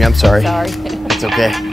me. I'm sorry. I'm sorry. it's okay.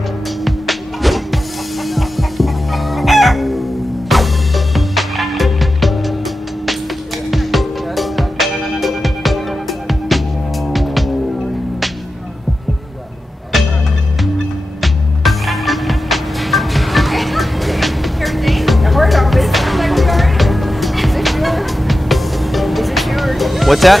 What's that?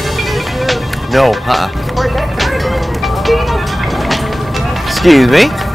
No, uh-uh. Excuse me?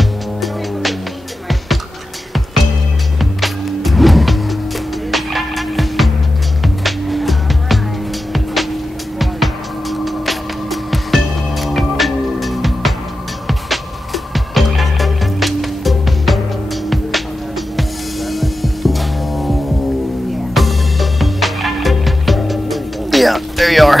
Yeah, there you are.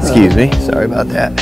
Excuse me, sorry about that.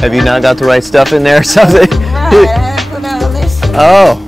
Have you not got the right stuff in there or something? oh,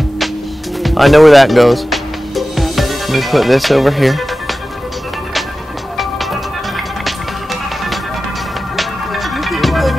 I know where that goes. Let me put this over here.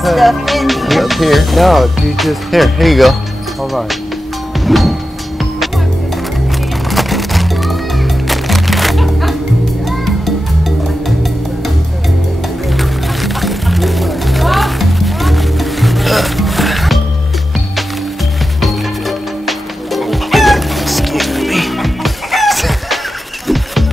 Stuff in here. Up here. No, you just Here, here you go. hold on.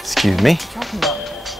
Excuse me.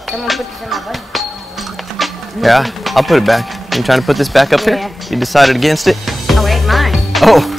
Someone put this in my buggy. Yeah, I'll put it back. You trying to put this back up here? You decided against it? Oh, it ain't mine. Oh.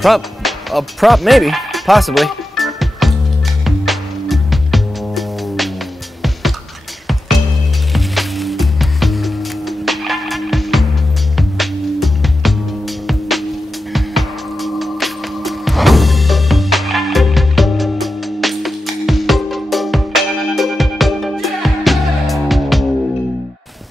Prop, a prop maybe, possibly.